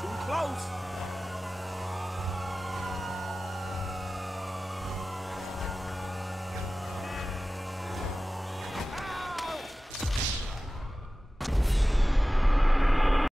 too close.